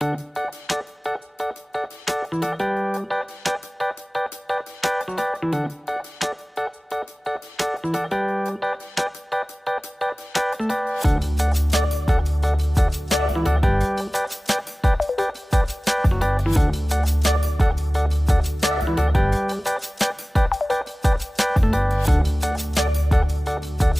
โ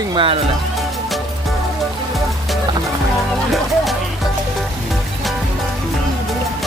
วิ่งมาเลยนะ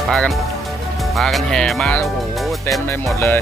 พากันพากันแห่มาโอ้โหเต็มไปหมดเลย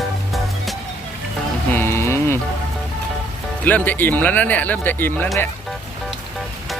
เริ่มจะอิ่มแล้วนะเนี่ย เริ่มจะอิ่มแล้วเนี่ย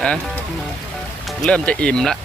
อะเริ่มจะอิ่มล้ว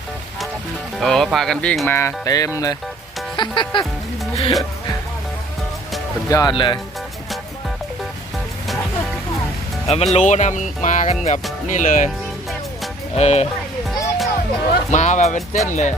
โอ้พากันวิ่งมาเต็มเลยสุดยอดเลย เออมันรู้นะมันมากันแบบนี่เลย เออ มาแบบเป็นเส้นเลย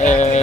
เออ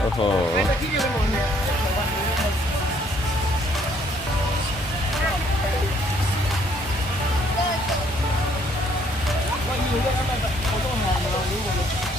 โอ้โห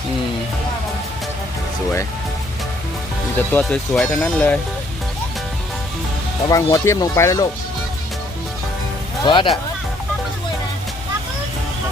อืม สวย แต่ตัวสวยๆทั้งนั้นเลย ระวังหัวเทียมลงไปแล้วลูกเฟิร์สอะ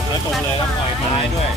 แล้วตรงเลยแล้วปล่อยไม้ด้วย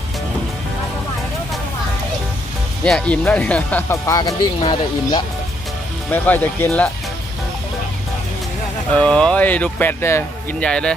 เนี่ยอิ่มแล้วเนี่ย พากันวิ่งมาแต่อิ่มแล้ว ไม่ค่อยจะกินแล้วเอ้ยดูเป็ดเลยกินใหญ่เลย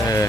เออ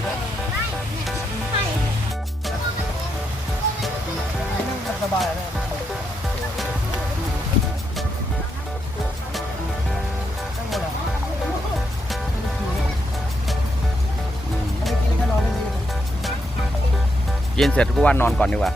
นเสร็จก็ว่านอนก่อนดีกว่า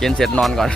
กินเสร็จนอนก่อน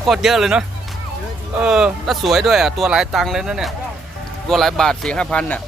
โคตรเยอะเลยเนาะ เออ แล้วสวยด้วยอะ ตัวหลายตังเลยนะเนี่ย ตัวหลายบาทสี่ห้าพันน่ะ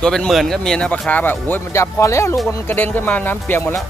ตัวเป็นหมื่นก็มีนะปลาคาร์ฟอะโอ้ยมันยับพอแล้วลูกมันกระเด็นขึ้นมาน้ำเปียกหมดแล้ว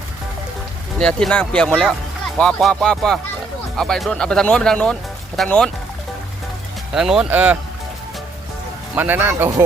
เนี่ยที่นั่งเปียกหมดแล้ว พอพอพอพอเอาไปโน้นเอาไปทางโน้นไปทางโน้นไปทางโน้นไปทางโน้น เออ มันนนั่นโอ้โห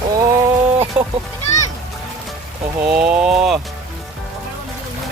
โอ้โหโอ้โห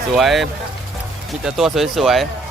สวย มีแต่ตัวสวยๆ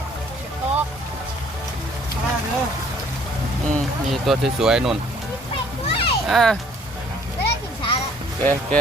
อืมมีตัวสวยๆนุ่นอะแกแก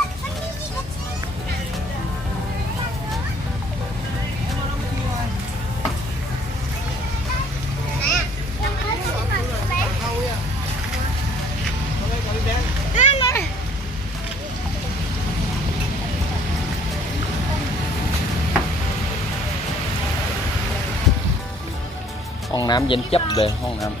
น้ำเย็นจับเลยห้องน้ำ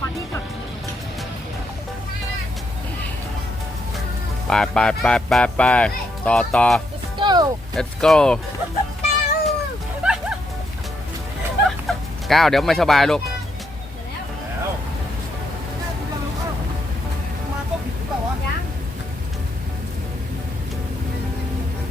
ไปไปไปไปไปต่อต่อ Let's go let's go ก้าวเดี๋ยวไม่สบายลูกมาโต๊ะผิดหรือเปล่าวะ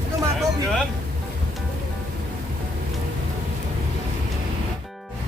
ก็มาโต๊ะผิดเดิน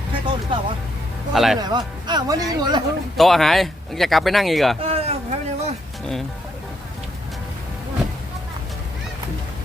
ใช่โต๊ะหรือเปล่าวะ อะไรโต๊ยู่หนวะอ้าวมานี่หมดแล้วโต๊ะหายจะกลับไปนั่งอีกเหรอเออเอาหายไปไหนวะเออ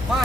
ไม่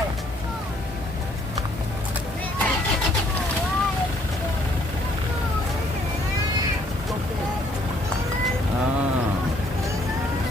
อ่า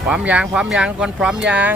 พร้อมยางพร้อมยางคนพร้อมยาง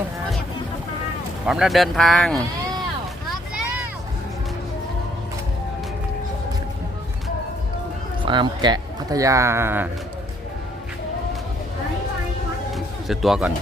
พร้อมแล้วเดินทางฟาร์มแกะ พัทยา ซื้อตัวก่อน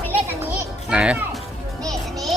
ไปเล่นอันนี้ไหน นี่อันนี้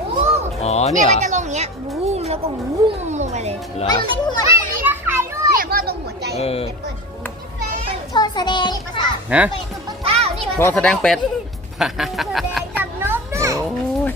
อู้อ๋อเนี่เนี่ยยเหรอ ฮะเป็ดอ้าวนี่มันโชว์แสดงเป็ดแสดงจับนกด้วยโอ้ย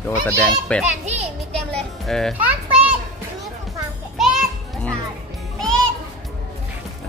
โชว์แสดงเป็ด แผนที่มีเต็มเลยเออ แผนเป็ดอันนี้คือฟาร์มแกะเป็ดประสาทเป็ด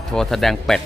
โชว์แสดงเป็ด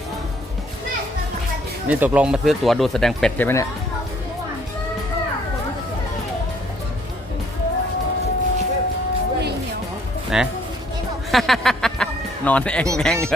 นี่ตกลงมาซื้อตั๋วดูแสดงเป็ดใช่ไหมเนี่ยไหนนอนแองแมงอยู่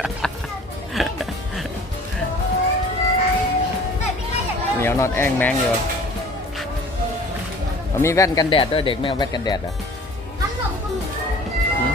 ยากเล่นเหนียวนอนแองแมงอยู่เอามีแว่นกันแดดด้วยเด็กไม่เอาแว่นกันแดดเหรอพัดลมก็มีหืม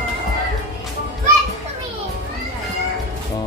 เว้นก็มีอ๋อ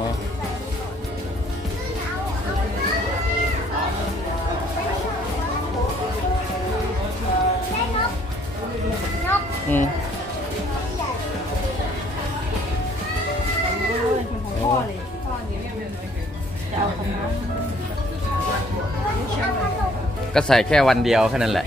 ก็ใส่แค่วันเดียวแค่นั้นแหละ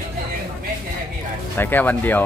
ใส่แค่วันเดียว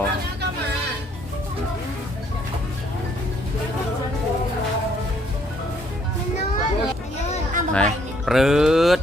ไหนปรืด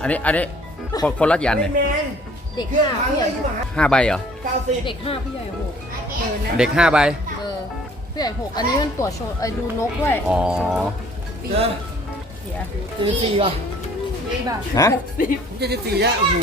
อันนี้อันนี้คนคนละยันเนี่ยแมนเด็กเครื่องห้าพังผู้ใหเลญ่ยที่หมาห้าใบเหรอเก้าสิบเด็กห้าผู้ใหญ่หกเออนะเด็กห้าใบเออผู้ใหญ่หกอันนี้มันตรวจโชว์ไอ้ดูนกด้วยอ๋อปีเจอเสียเจ็ดสิบสี่ว่ะปีแบบ ฮะหกสิบเจ็ดสิบสี่แล้วโอ้โห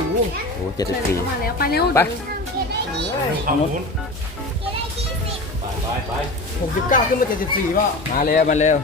โอ้เจ็ดสิบเลยสี่เข้ามาแล้วไปเร็วไปทางนู้นเก็ได้ยี่สิบไปไปไปหกสิบเก้าขึ้นมาเจ็ดสิบสี่ป่ะมาเร็วมาเร็ว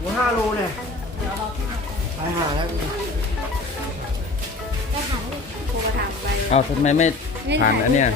หัวห้าโลเนี่ยไปหาแล้วโทรมาถามไปเอาทำไมไม่ผ่านอันเนี้ย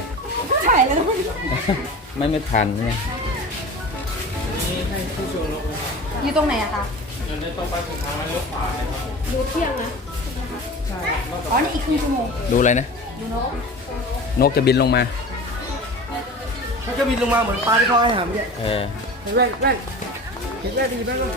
ถ่ายแล้วไม่ไม่ผ่านเนี่ยอยู่ตรงไหนอะคะเดินได้ต้องไปสุดทางแล้วเลี้ยวขวาเลยครับดูเที่ยงนะ อ๋อนี่อีกครึ่งชั่วโมงดูอะไรนะ ดูนกนกจะบินลงมาเขาจะบินลงมาเหมือนปลาที่เขาให้หามเนี่ยเออ เห็นแว่นแว่นเห็นแว่นดีแว่นเลย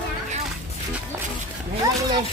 ไหนแว่นเลย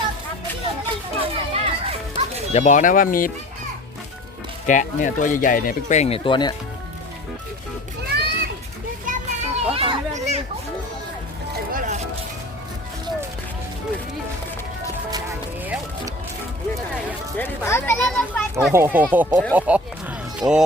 อย่าบอกนะว่ามีแกะเนี่ยตัวใหญ่ๆเนี่ยเป้งๆเนี่ยตัวเนี้ยเจ๊ดีเอป่ะอไปเล่น โอ้โหโอ้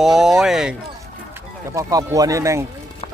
ยเฉพาะครอบครัวนี้แม่ง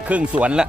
ครึ่งสวนละ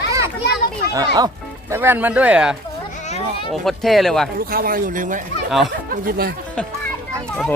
อะเที่ยวรถไฟอะเอ้าได้แว่นมันด้วยอะโอ้โคตรเท่เลยว่ะลูกค้าวางอยู่ลืมไว้เอาต้องหยิบมาโอ้โห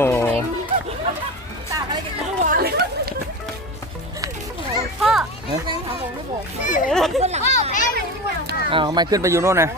พ่อฮะคนหลังพ่อแพ้หนึ่งคนหลังเอาไม่ขึ้นไปอยู่โน่นนะ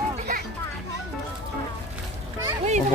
โอ้โห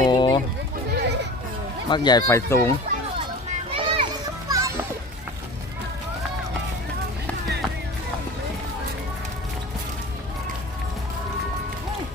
มักใหญ่ไฟสูง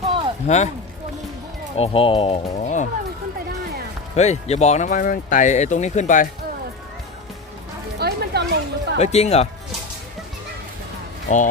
พ่อฮะ โอ้โห มันขึ้นไปได้อะเฮ้ย อย่าบอกนะว่ามันไต่ไอ้ตรงนี้ขึ้นไป เออ เอ้ย มันจะลงหรือเปล่า เฮ้ย จริงเหรอ อ๋อ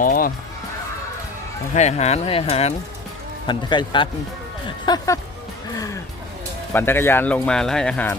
ให้อาหารให้อาหารปั่นจักรยาน ปั่นจักรยานลงมาแล้วให้อาหาร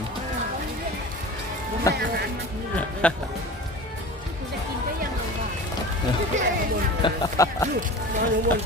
จะกินก็ยังลงอะวางอยู่บน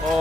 โอ้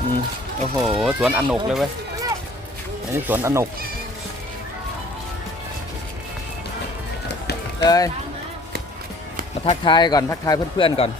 อืมโอ้โห สวนอนกเลยเว้ย อันนี้สวนอนกเอ้ยมาทักทายก่อน ทักทายเพื่อนๆก่อน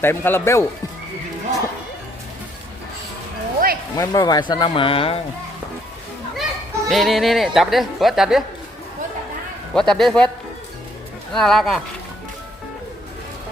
เต็มคาราเบลโอ้ยไม่ไม่ไหวสนามหมานี่นี่นี่นี่จับดิเปิดจับดิว่าจับได้เฟิร์สน่ารักอะ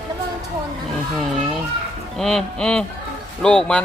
ระวังชนนะอือหืออืมอืมลูกมัน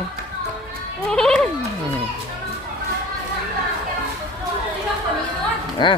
อะ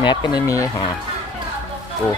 แมสก็ไม่มีฮะโอ้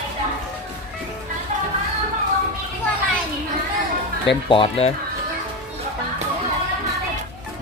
เต็มปอดเลย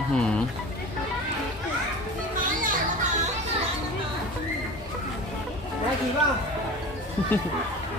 หือได้กี่บ้าง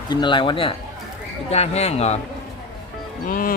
กินอะไรวะเนี่ยกินหญ้าแห้งเหรอ อืม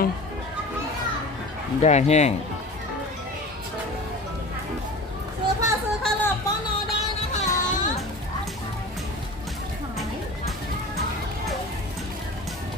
กินหญ้าแห้ง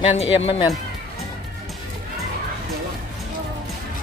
มนมีเอ็มไหมแมน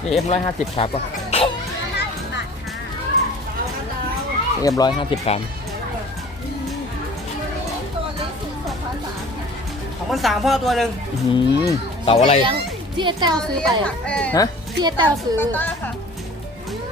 มีเอ็มร้อยห้าสิบครับป่ะเอ็มร้อยห้าสิบครับของมันสามพ่อตัวหนึ่งอื้อหือเต่าอะไร ที่เอเต้าซื้อไปอะฮะ ที่เอเต้าซื้อ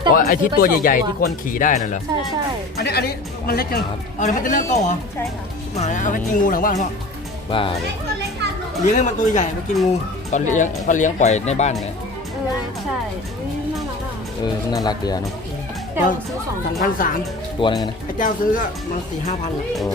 อ๋อไอที่ตัวใหญ่ๆที่คนขี่ได้นั่นเหรอ ใช่ใช่อันนี้อันนี้มันเล็กจัง ครับ เอาเดี๋ยวมันจะเลิกโตเหรอ ใช่ค่ะหมาเอาไปกินงูหลังบ้านพ่อบ้าเลยเลี้ ยงให้มันตัวใหญ่ไปกินงูเขาเลี้ยงเขาเลี้ยงปล่อยในบ้านไงเออใช่อุ๊ยน่ารักอะเออน่ารักดีอะเนาะแต่เราซื้อสองสองพันสามตัวนึงอะนะไอ้เจ้าซื้อก็มาสี่ห้าพันโอ้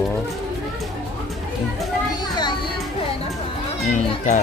ยิ่งใหญ่ยิ่งแพงนะคะอืมใช่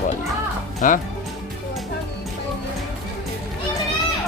ตัวฮะ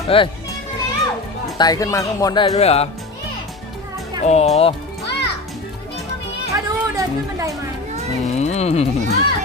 เฮ้ยไต่ขึ้นมาข้างบนได้ด้วยเหรออ๋อว้าวนี่ก็มีมาดูเดินขึ้นบันไดมา อืม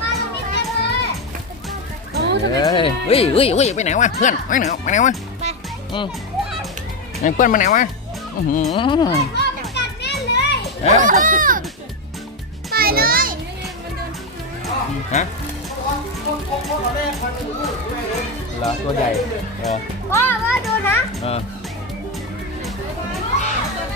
มาตรงนี้เต็มเลยโอ้ทำไมเฮ้ยเฮ้ยเฮ้ยเฮ้ยไปไหนวะเพื่อนไปไหนไปไหนวะอืมไอ้เพื่อนไปไหนวะอื้อหือพ่อจะกัดแน่เลยเอ๊ะไปเลยฮะเหรอตัวใหญ่เหรอพ่อว่าดูนะเออ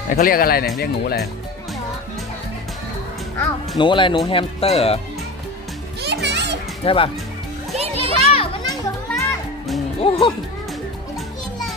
ไอเขาเรียกอะไรเนี่ยเรียกหนูอะไรเอ้าหนูอะไรหนูแฮมสเตอร์เหรอกินไหมใช่ป่ะกินดิพ่อมานั่งอยู่ข้างล่างอืมโอ้โหกินเลย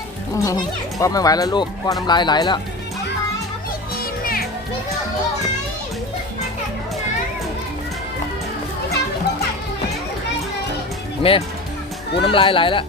พ่อไม่ไหวแล้วลูกพ่อน้ำลายไหลแล้วไม่กินน่ะไม่ก็กินไงมาจากตรงนั้นไม่ทำไม่รู้จักตรงนั้นได้เลยเมย์กูน้ำลายไหลแล้ว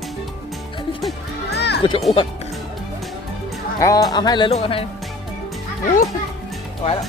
กูจะอ้วกเอาเอาให้เลยลูกเอาให้ อู้ไม่ไหวแล้ว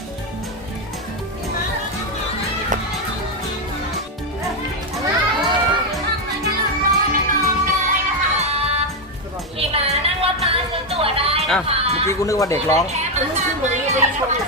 อะเมื่อกี้กูนึกว่าเด็กร้อง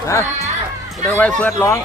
นะกูได้ไว้เฟิร์สร้อง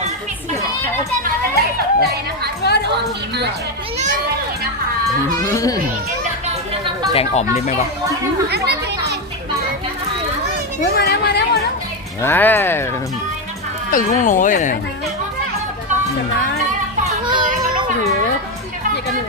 แกงอ่อมนี่ไหมวะมาแล้วมาแล้มาแล้วเฮ้ยตึ้ของหน่อยเนี่ย ชนะหออยากันหนู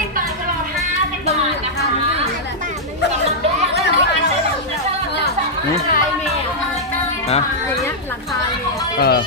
ฮะอย่างเงี้ยหลังคายเมย์เออ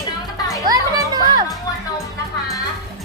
เฮ้ยไม่ได้ดูมวนนมนะคะ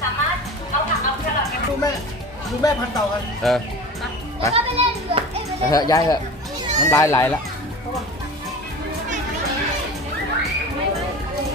สามารถเอาผักเอาแครอทไปดูแม่ดูแม่พันเต่ากันเออไปแล้วก็ไปเล่นเรือเอ้ยไปไปเล่นเถอะย้ายเถอะน้ำลายไหลแล้ว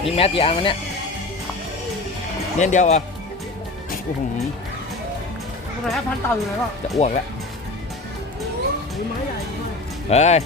มีแมสกี่อันวันเนี้ยเนียนเดียวเหรอะอื้อหือทำไมให้พันเต่าอยู่ไหนวะจะอ้วกแล้วมีไม้ใหญ่มีไม้เฮ้ย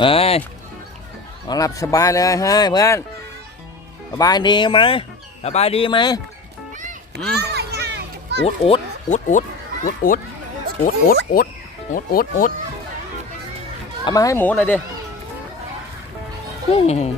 เฮ้ยนอนหลับสบายเลยเฮ้ยเพื่อน สบายดีไหมสบายดีไหมอืมอุดอุดอุดอุดอุดอุดอุดอุดอุดอุดอุดอุดเอามาให้หมูหน่อยดิอืม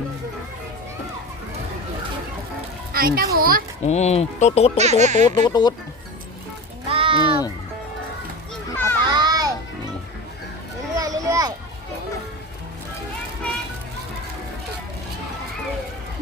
ไอ้จ้าหมูอืมตูดตูดตูดตูดตูดตูด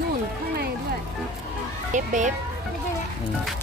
นู่นข้างในด้วยเบฟเบฟอืมๆ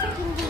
กินดี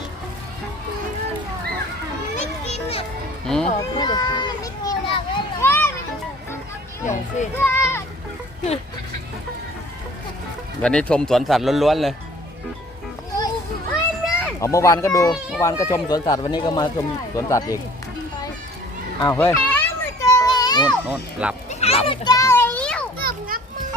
มันไม่กินอะอืมขอเพื่อนเดี๋ยวมันไม่กินอะเฮ้ยมันเดี๋ยวสิวันนี้ชมสวนสัตว์ล้วนๆเลยเฮ้ยเฮ้ยนั่นเอาเมื่อวานก็ดู เมื่อวานก็ชมสวนสัตว์ วันนี้ก็มาชมสวนสัตว์อีก อ้าวเฮ้ยมันเจอแล้วโน่นโน่นหลับ หลับ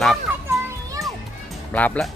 หลับเจอแล้วหลับแล้ว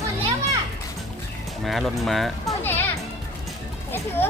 หมดแล้วอะม้าลนม้าตอนไหนอะเดี๋ยวถือ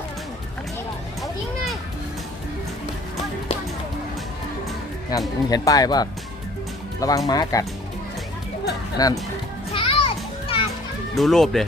เอาทิ้งเอาทิ้งหน่อยงั้นมึงเห็นป้ายป่ะ ระวังม้ากัด นั่นเช้าจัดดูรูปเดย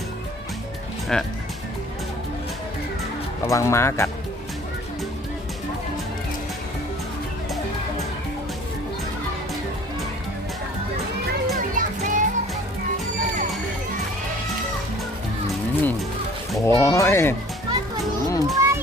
อะระวังม้ากัด มโอ้ยพ่อตัวนี้ด้วย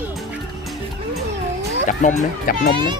อื้อหือจับนมนะจับนมนะ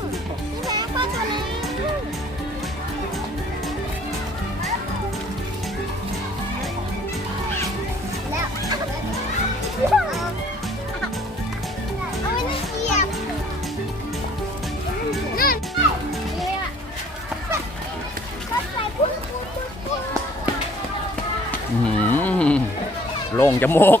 ล่งจมูก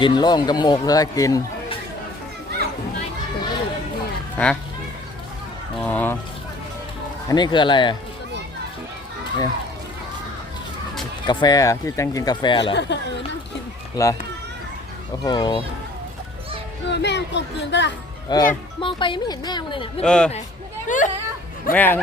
กินโล่งจมูกเลยกินฮะอ๋อ อันนี้คืออะไรอะเนี่ยกาแฟเหรอที่แจังกินกาแฟเหรอเออนั่งกินเหรอโอ้โหเออแม่งกลมกลืนปะล่ะเออมองไปยังไม่เห็นแม่งเลยเนี่ยไม่เอรู้อไหน แม่ง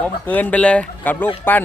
กลมเกินไปเลยกับลูกปั้น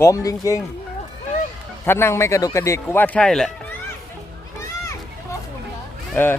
กลมจริงๆ ถ้านั่งไม่กระดุกกระดิกกูว่าใช่แหละ เออ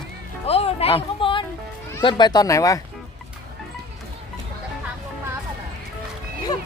โอ้แม่งอยู่ข้างบนขึ้นไปตอนไหนวะ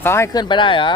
เขาให้ขึ้นไปได้เหรอ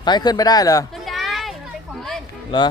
เขาให้ขึ้นไปได้เหรอ ขึ้นได้ มันเป็นของเล่น เหรอ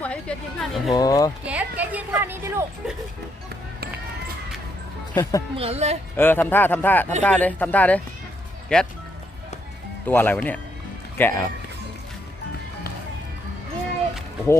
บอกให้เกดยืนท่านี้โอ้โหเกดเกดยืนท่านี้ดิลูก เหมือนเลย เออทำท่าทำท่าทำท่าเลยทำท่าเลยแก๊สตัวอะไรวะเนี่ย แกะเหรอโอ้โห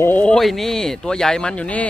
นี่ตัวใหญ่มันอยู่นี่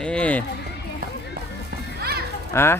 นี่อะ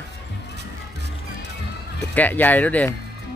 แกะใหญ่แล้วเด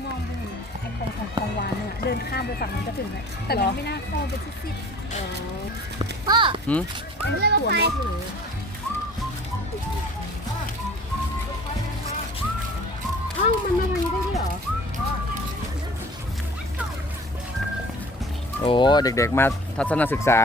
มองดูไอ้ของของของหวานเนี่ยเดินข้ามไปฝั่งนั้นจะถึงไหมแต่มันไม่น่าเข้าไปซิดๆเออพ่อหืมอันนี้เราไปอ้าวมันมาทางนี้ได้ด้วยเหรอ โอ้เด็กๆมาทัศนศึกษา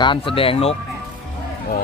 การแสดงนก อ๋อ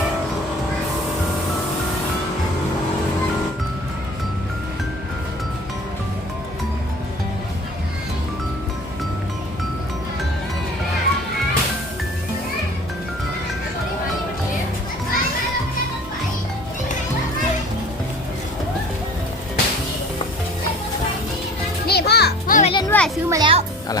มาแล้ว อะไร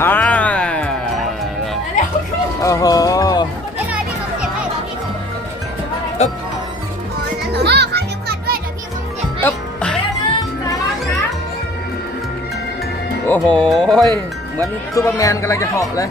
อ่าโอ้โหไม่เลยพี่เขาเสียบให้เดี๋ยวพี่เขาอึ๊บอ๋อนั่นเหรอพ่อข้าเข็มขัดด้วยเดี๋ยวพี่เขาเสียบให้อึ๊บโอ้โห เหมือนซูเปอร์แมนกำลังจะเหาะเลย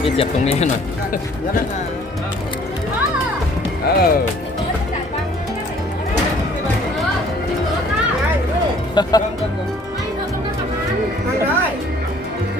พี่เจ็บตรงนี้ให้หน่อยเออ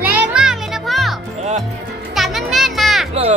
แรงมากเลยนะพ่อเออจับแน่นๆนะ เออ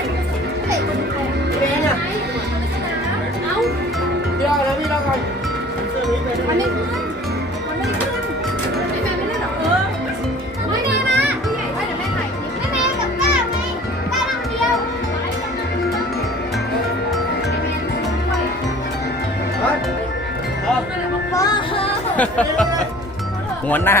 หัวหน้า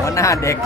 หัวหน้าเด็ก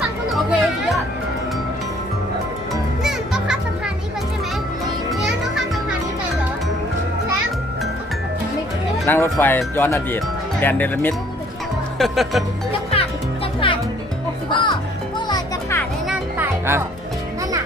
ฟังคุณโอเคสุดยอดนึ่งต้องข้ามสะพานนี้ไปใช่ไหมเนี่ยต้องข้ามสะพานนี้ไปเหรอแล้วนั่งรถไฟย้อนอดีต แดนเดลมิดจะผ่านจะผ่านพ่อพวกเราจะผ่านในนั่นไปพ่อนั่นน่ะ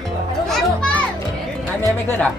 แอปเปิ้ลไอเมย์ไม่ขึ้นอะ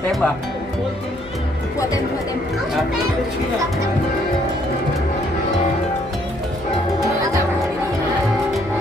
เต็มเหรอหัวเต็มหัวเต็ม เอาแป้งกับกับ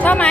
ชอบไหม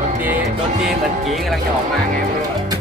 ดนตรีดนตรีเหมือนผีกำลังจะออกมาไงไม่รู้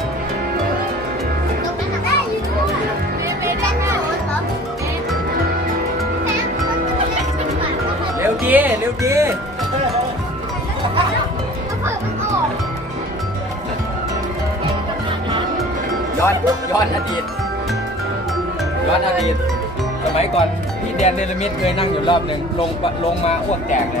รอบหนึ่งลงลงมาอ้วกแตกเลย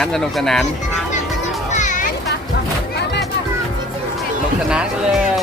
านสนุกสนานสนุกสนานกันเลย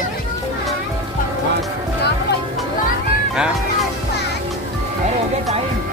ฮะ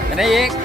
อันนี้อีก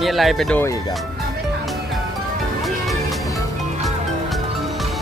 มีอะไรไปดูอีกอะ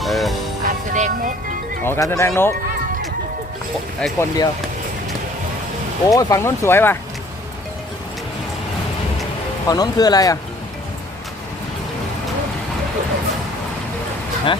เออ การแสดงนกอ๋อการแสดงนก ไอคนเดียว โอ้ยฝั่งนู้นสวยว่ะ ฝั่งนู้นคืออะไรอะ ฮะ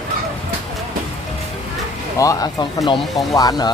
อ๋ออะของขนมของหวานเหรอ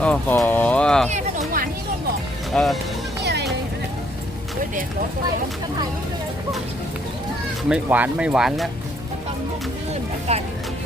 โอ้โห นี่ขนมหวานที่นุ่นบอกเออนี่อะไรเลยเฮ้ยเด็ดรถรถรถจะถ่ายรูปเลยไม่หวานไม่หวานแล้ว ต้องนุ่มลื่นอากาศ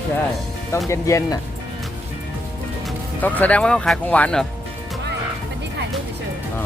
ใช่ ต้องเย็นๆน่ะก็แสดงว่าเขาขายของหวานเหรอเป็นที่ถ่ายรูปเฉยอ๋อ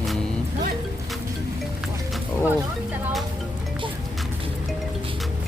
อืมโอ้แต่เรา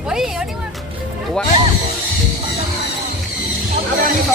เฮ้ยเอานี่มาว่า โอ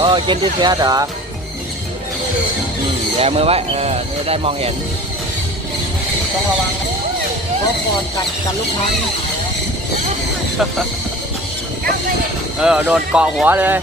้กินที่เฟียสเหรออืมแย่มือไว้เออจะได้มอง เห็นต้องระวังเพราะก่อนกัดกันลูกค้านี่เออโดนเกาะหัวเลย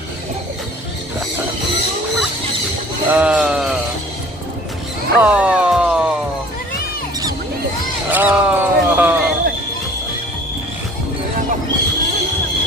เออโอ้โอ้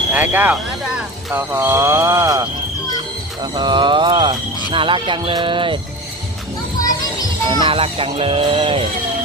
ไหนก้าวโอ้โหโอ้โหน่ารักจังเลยเออน่ารักจังเลยอืม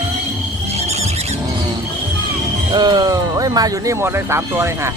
เออเฮ้ยมาอยู่นี่หมดเลยสามตัวเลยฮะ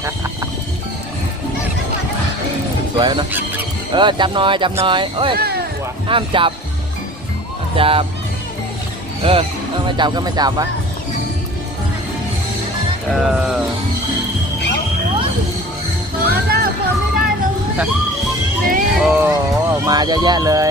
สวยนะเออจับหน่อยจับหน่อยเอ้ยห้ามจับห้ามจับ เออถ้าไม่จับก็ไม่จับวะเออเออจ้าเปิดไม่ได้เลยนี่โอ้โหมาเยอะแยะเลย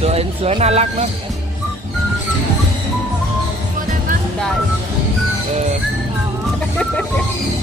สวยสวยน่ารักเนอะ ได้ เออ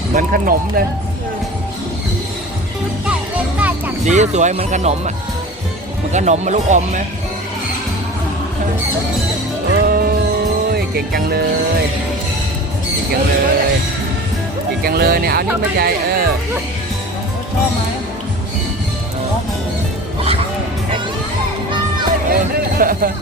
เหมือนขนมเลย แต่เป็นบ้าจับสีสวยเหมือนขนมอะเหมันขนมมาลูกอมไหมโอ้ยเก่งจังเลย เก่งจังเลย เก่งจังเลยเนี่ยเอานี่มาใจเออ ชอบไหมเออสวยสวยนายแคทเออ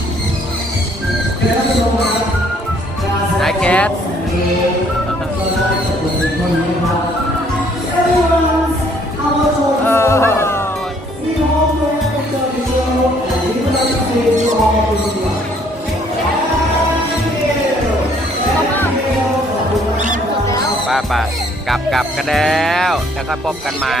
ป้าป้าก ลับกลับกันแล้วแล้วก็พบกันใหม่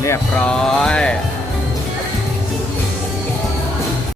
เรียบร้อย